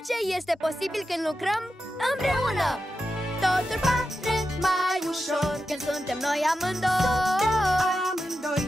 Orice este posibil când lucrăm împreună Totul pare mai ușor când suntem noi amândoi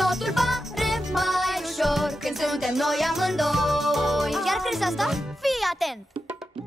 Totul pare mai ușor când suntem noi amândoi Chiar crezi asta? Fii atent!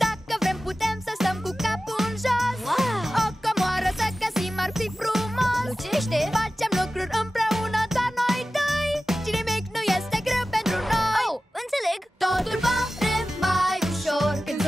Dacă vrem putem să stăm cu capul în jos wow! O comoară să găsim ar fi frumos Lucește! Facem lucruri împreună doar noi doi Și nimic nu este greu pentru noi Oh, înțeleg! Totul pare mai ușor când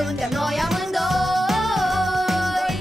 suntem noi amândoi.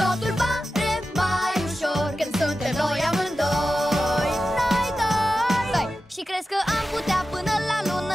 Totul pare mai ușor când suntem noi amândoi. Noi doi. Stai, și crezi că am putea până la lună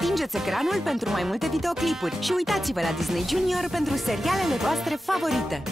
Atingeți ecranul pentru mai multe videoclipuri și uitați-vă la Disney Junior pentru serialele voastre favorite.